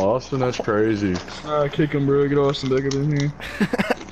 Austin, that's crazy. Uh, kick him, bro. Get Austin back up in here.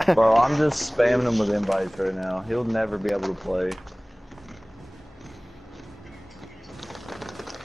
Bro, I'm just spamming him with invites right now. He'll never be able to play.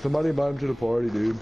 Somebody invite him to the party, dude.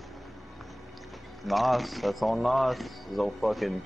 Nas, that's on Nas. His old fucking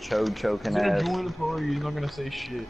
chode choking He's gonna ass. join the party. He's not gonna say shit.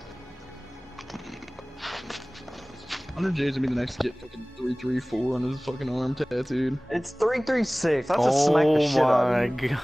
Hunter J's gonna be the next to get fucking three three four on his fucking arm tattooed. It's 336. That's a oh smack the Oh shit out my of him. god.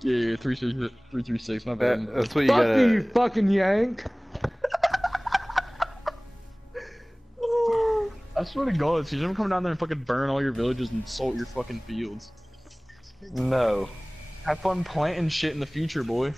Yeah, yeah, three three three three six. My That, bad. that's what you Fuck gotta. you, you fucking yank. I swear to God, she's gonna come down there and fucking burn all your villages and salt your fucking fields. No. Have fun planting shit in the future, boy.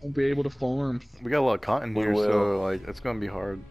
Won't be able to farm. We got a lot of cotton We here, will. so like it's gonna be hard.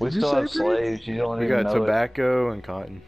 We Did still say have pretty? slaves. You don't We even got know it. tobacco and cotton.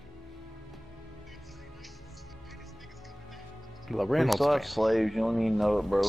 La We Reynolds still have fan. slaves. You don't even know it, bro.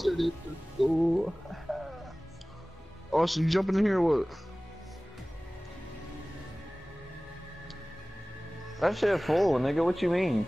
Oh. Austin, you jumping in here or what? That shit full, nigga. What you mean?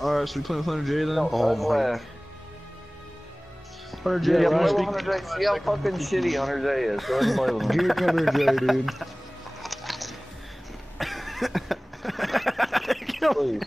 Alright, so we playing with Hunter J then? Oh my- left. Hunter J, Yeah, you play wanna with speak- Hunter J. See how fucking shitty Hunter J is. Go ahead and play with him. Get Hunter J, dude. Please.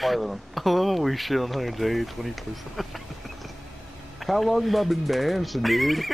Play with him. I love how we shit on Hunter J 20%. How long have I been dancing, dude?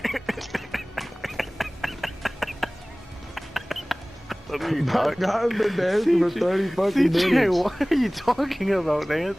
What are you My talking God, I've been dancing for 30 fucking CJ, minutes. what are you talking about, Nancy?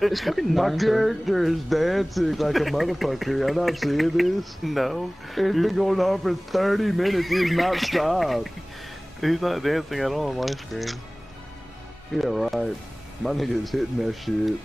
It's fucking My character is dancing like a motherfucker. I'm not seeing this. No, It's been going on for 30 minutes. He's not stopped. he's not dancing at all on my screen. Yeah, right. My nigga's hitting that shit.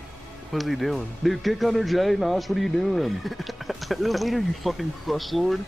What's he doing? Dude, kick Hunter J, Nos, what are you doing? You're the leader, you fucking crust lord.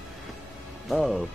Oh.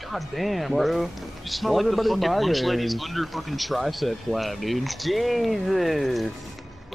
God damn, What? bro. You smell Why like the everybody fucking lunch migrating? lady's under fucking tricep flab, dude. Jesus.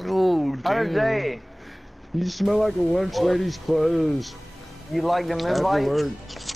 Oh, Hunter damn. You smell like a lunch lady's clothes. You like them After invites?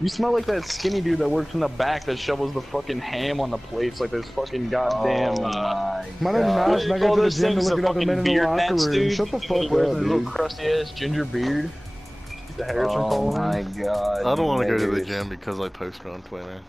You smell like that skinny dude that works in the back that shovels the fucking ham on the plates like this fucking goddamn. oh uh, my My name's God. Nos, and I go to the gym to look at other men in the beard locker nets, room. dude. Shut the fuck wears up, his little crusty ass ginger beard. The hairs from Oh falling. my god. I don't want to go to the gym because I posted on Twitter.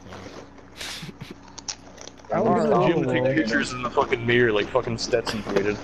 I I'm going to the gym to take pictures in the fucking mirror like fucking Stetson tweeted.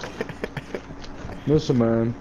Listen, man.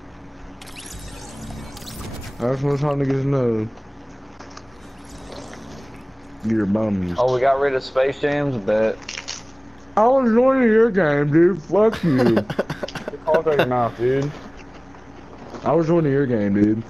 I just want trying to get to know. Your bums. Oh, we got rid of Space Jams? Bet. I was joining your game, dude. Fuck you. Talk out your mouth, dude. I was joining your game, dude.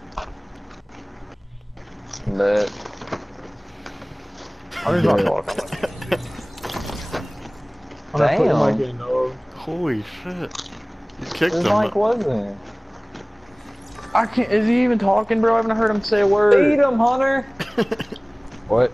Bet. I'm just not talking. I'm not putting my Damn. game, dog. Holy shit! You kicked His him. mic wasn't. I can't. Is he even talking, bro? I haven't heard him say a Feed word. him, Hunter! What?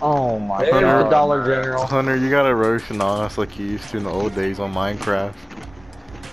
Oh my There's god. the Dollar General. Hunter, you gotta roast and honest like you used to in the old days on Minecraft.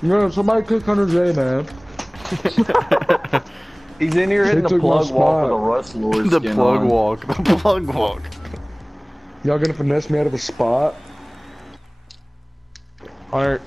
No, somebody cook Hunter J, man. He's in here hitting the plug walk with a Rust Lord the skin plug on. walk. The plug walk. Y'all gonna finesse me out of a spot? Hunter,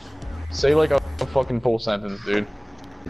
say like a, a fucking full sentence, dude.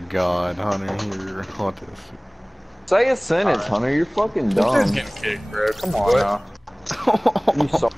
God, Hunter, you're autistic. Say a sentence, Hunter. You're fucking dumb. getting kicked, bro. Come on now. you saw.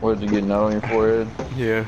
What did you get no on your forehead? Yeah.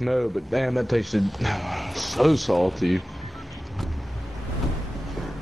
No, but damn, that tasted so salty.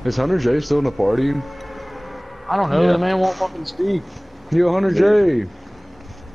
Is Hunter J still in the party? I don't know. Yeah. The man won't fucking speak. Yo, Hunter J,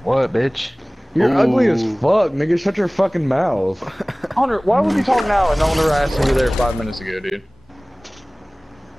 What, bitch? You're Ooh. ugly as fuck, nigga. Shut your fucking mouth. Hunter, why would you talk now and no one ever asked you there five minutes ago, dude?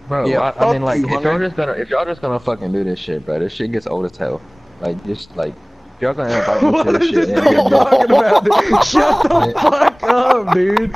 Bro, Yeah, I, I mean, like, you, if y'all just gonna, if y'all just gonna fucking do this shit, bro, this shit gets old as hell. Like, just like, if y'all gonna invite me to this shit, you talking about, dude? Shut the fuck up, dude.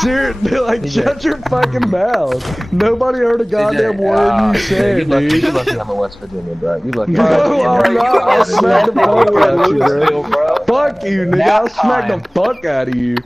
Seriously, like, DJ. shut your fucking mouth. Nobody heard a goddamn DJ, word ah, you you said, lucky, you dude. lucky I'm in West Virginia, bro. You lucky. No, I'm not. I'll smack the fuck out of you, bro. Fuck you, nigga. I'll smack the fuck out of you.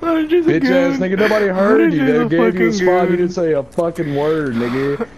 Bitch ass nigga, nobody heard you. They gave you a spot, you didn't say a fucking word, nigga.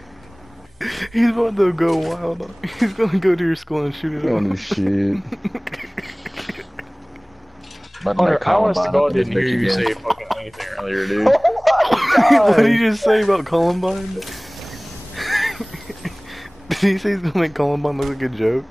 He's about to go wild. He's gonna go to your school and shoot it You don't up. do shit. But Hunter, like I honest to God didn't hear you again. say fucking anything earlier, dude. Oh what did you just say about Columbine? did he say he's gonna make Columbine look like a joke?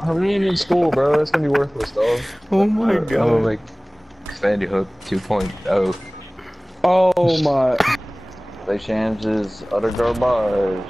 I'm in school, bro. It's gonna be worthless, dog. Oh my god. Oh, like Sandy Hook oh. 2.0. Oh my. They changed his utter garbage.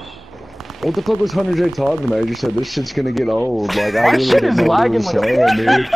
What the fuck was Hunter J talking about? He just said this shit's gonna get old. Like I My really shit didn't is know what he lagging was like saying, dude.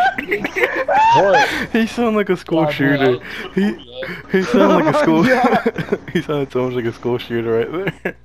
What? He sounded like a school God, shooter. bro, He he sounded like a school. he sounded so much like a school shooter right there.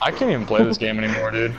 I can't even play this game anymore, dude.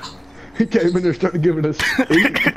He came in there started giving us speech.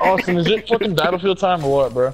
Austin, is it fucking Battlefield time or what, bro?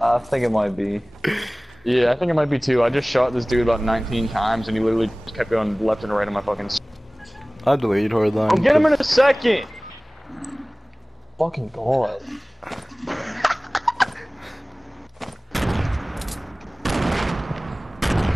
I think it might be. Yeah, I think it might be too. I just shot this dude about 19 times, and he literally kept going left and right on my fucking. s- I deleted Hardline. I'll oh, get him in a second. Fucking god.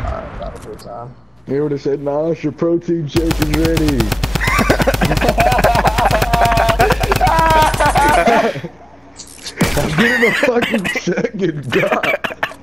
Alright, Battlefield time. He would have said, "Nah, your protein shake is ready." I'm getting a fucking second. God.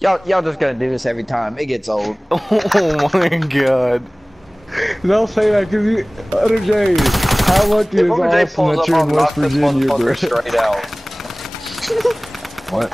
Y'all, y'all just gonna do this every time. It gets old. Oh my god. Don't say that because you, Hunter J. How lucky is If Hunter J Austin that you're I'll in West Virginia, bro? straight out. What?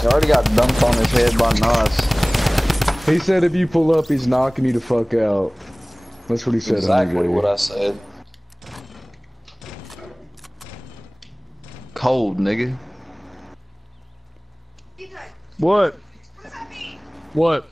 He already got dumped on his head by Nas. He said if you pull up, he's knocking you the fuck out. That's what he said. Exactly what I said. Cold, nigga. What? What?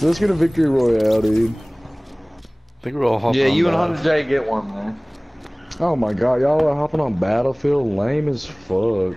Let's get a victory royale, dude. I think we're all hopping Yeah, on you and. Hunter J get one, man. Oh my god, y'all are hopping on Battlefield, lame as fuck.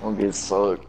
Don't get sucked.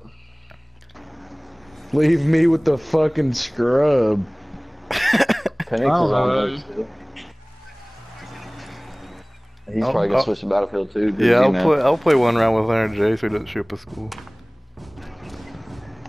Leave me with the fucking scrub. Penix is know, on there still. He's I'll- probably gonna I'll- switch to Battlefield too. Yeah, I'll play. I'll play one round with Hunter J so he doesn't shoot up at school.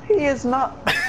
He is not.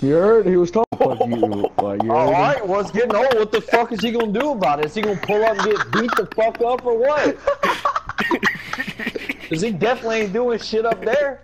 You heard? He was talking fuck you. Like, you heard him? Alright, well it's getting old. What the fuck is he gonna do about it? Is he gonna pull up and get beat the fuck up or what? Cause he definitely ain't doing shit up there.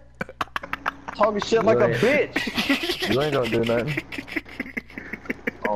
Talking shit like a bitch. You ain't gonna do nothing.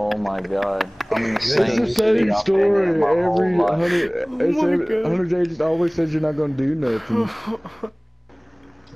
Oh my god. I'm in the It's same the same story in my whole every life. hundred. Oh It my said, God. Hunter J just always says you're not gonna do nothing.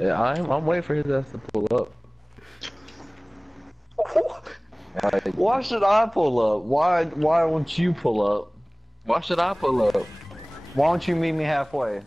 Yeah, I'm, I'm waiting for his ass to pull up. Like, Why should I pull up? Why why won't you pull up? why should I pull up? Why don't you meet me halfway?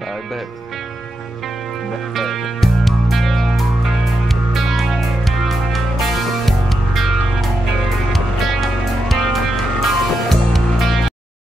I bet. Bet.